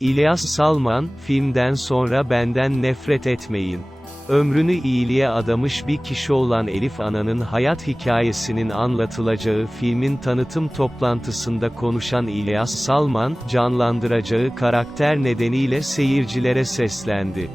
İlyas Salman, filmden sonra benden nefret etmeyin. Ömrünü iyiliğe adamış bir kişi olan Elif Ana'nın hayat hikayesinin anlatılacağı filmin tanıtım toplantısında konuşan İlyas Salman, canlandıracağı karakter nedeniyle seyircilere seslendi.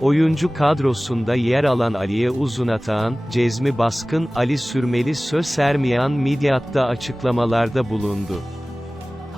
Oyuncu kadrosunda yer alan Aliye Uzunatağan, Cezmi Baskın, Ali Sürmeli söz sermeyen Midyat'ta açıklamalarda bulundu.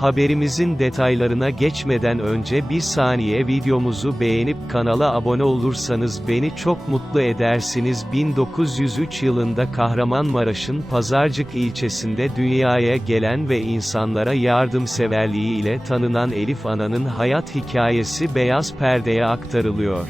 Haberimizin detaylarına geçmeden önce bir saniye videomuzu beğenip kanala abone olursanız beni çok mutlu edersiniz. 1903 yılında Kahramanmaraş'ın Pazarcık ilçesinde dünyaya gelen ve insanlara yardımseverliği ile tanınan Elif Ana'nın hayat hikayesi beyaz perdeye aktarılıyor.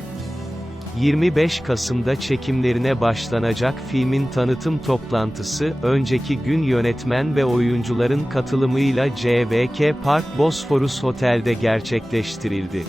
25 Kasım'da çekimlerine başlanacak filmin tanıtım toplantısı, önceki gün yönetmen ve oyuncuların katılımıyla CVK Park Bosphorus Otel'de gerçekleştirildi.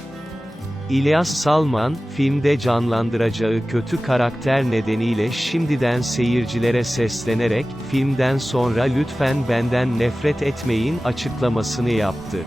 İlyas Salman, filmde canlandıracağı kötü karakter nedeniyle şimdiden seyircilere seslenerek, filmden sonra lütfen benden nefret etmeyin açıklamasını yaptı.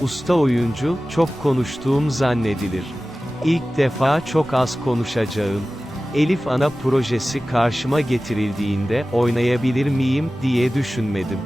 Usta oyuncu, çok konuştuğum zannedilir. İlk defa çok az konuşacağım. Elif Ana projesi karşıma getirildiğinde, oynayabilir miyim, diye düşünmedim.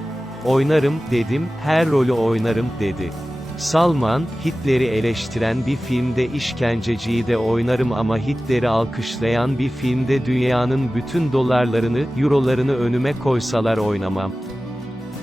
Oynarım, dedim, her rolü oynarım, dedi. Salman, Hitler'i eleştiren bir filmde işkenceciyi de oynarım ama Hitler'i alkışlayan bir filmde dünyanın bütün dolarlarını, eurolarını önüme koysalar oynamam.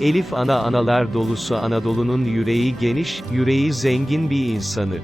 Elif Ana analar dolusu Anadolu'nun yüreği geniş, yüreği zengin bir insanı.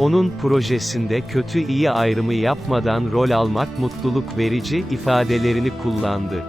Onun projesinde kötü iyi ayrımı yapmadan rol almak mutluluk verici ifadelerini kullandı.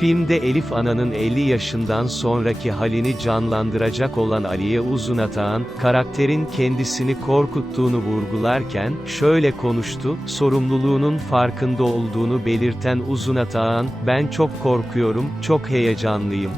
Filmde Elif Ana'nın 50 yaşından sonraki halini canlandıracak olan Aliye Uzunatağan, karakterin kendisini korkuttuğunu vurgularken, şöyle konuştu, sorumluluğunun farkında olduğunu belirten Uzunatağan, ben çok korkuyorum, çok heyecanlıyım.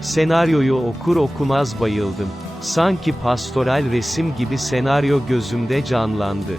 Senaryoyu okur okumaz bayıldım. Sanki pastoral resim gibi senaryo gözümde canlandı.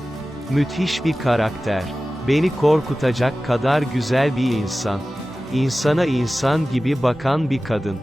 Müthiş bir karakter. Beni korkutacak kadar güzel bir insan. İnsana insan gibi bakan bir kadın.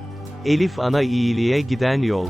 Elif Ana iyiliğe giden yol.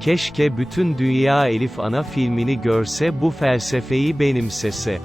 Keşke bütün dünya Elif Ana filmini görse bu felsefeyi benimsese.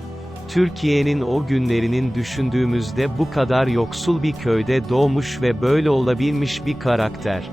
Türkiye'nin o günlerinin düşündüğümüzde bu kadar yoksul bir köyde doğmuş ve böyle olabilmiş bir karakter.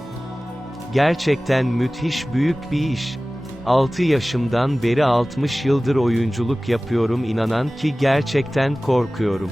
Gerçekten müthiş büyük bir iş. 6 yaşımdan beri 60 yıldır oyunculuk yapıyorum inanan ki gerçekten korkuyorum.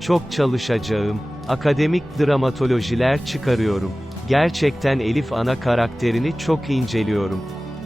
Çok çalışacağım. Akademik dramatolojiler çıkarıyorum. Gerçekten Elif ana karakterini çok inceliyorum.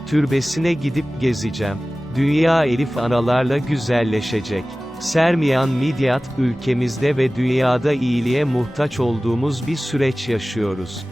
Türbesine gidip gezeceğim. Dünya Elif analarla güzelleşecek. Sermiyan Midyat, ülkemizde ve dünyada iyiliğe muhtaç olduğumuz bir süreç yaşıyoruz.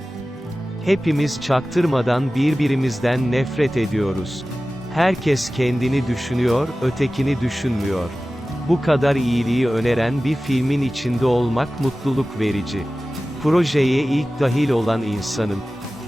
Hepimiz çaktırmadan birbirimizden nefret ediyoruz. Herkes kendini düşünüyor, ötekini düşünmüyor. Bu kadar iyiliği öneren bir filmin içinde olmak mutluluk verici. Projeye ilk dahil olan insanım.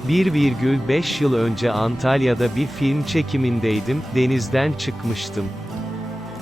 1,5 yıl önce Antalya'da bir film çekimindeydim, denizden çıkmıştım.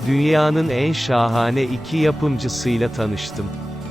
Dünyanın en şahane iki yapımcısıyla tanıştım.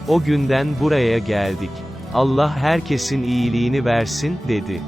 O günden buraya geldik. Allah herkesin iyiliğini versin, dedi.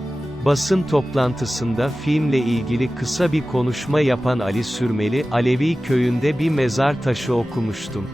Basın toplantısında filmle ilgili kısa bir konuşma yapan Ali Sürmeli, Alevi köyünde bir mezar taşı okumuştum.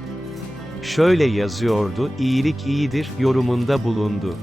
Şöyle yazıyordu, iyilik iyidir, yorumunda bulundu.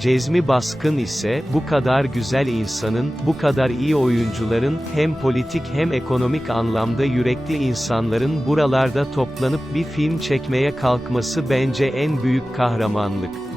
Cezmi Baskın ise, bu kadar güzel insanın, bu kadar iyi oyuncuların, hem politik hem ekonomik anlamda yürekli insanların buralarda toplanıp bir film çekmeye kalkması bence en büyük kahramanlık.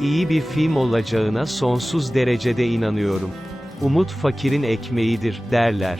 İyi bir film olacağına sonsuz derecede inanıyorum. Umut fakirin ekmeğidir, derler.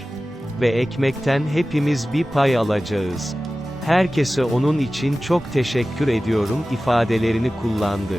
Ve ekmekten hepimiz bir pay alacağız. Herkese onun için çok teşekkür ediyorum ifadelerini kullandı.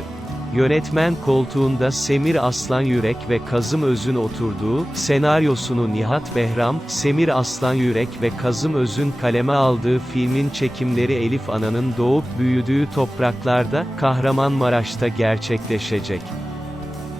Yönetmen koltuğunda Semir Aslan Yürek ve Kazım Öz'ün oturduğu, senaryosunu Nihat Behram, Semir Aslan Yürek ve Kazım Öz'ün kaleme aldığı filmin çekimleri Elif Ana'nın doğup büyüdüğü topraklarda, Kahramanmaraş'ta gerçekleşecek.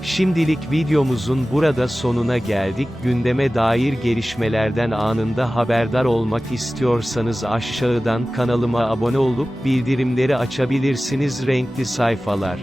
Şimdilik videomuzun burada sonuna geldik. Gündeme dair gelişmelerden anında haberdar olmak istiyorsanız aşağıdan kanalıma abone olup bildirimleri açabilirsiniz renkli sayfalar.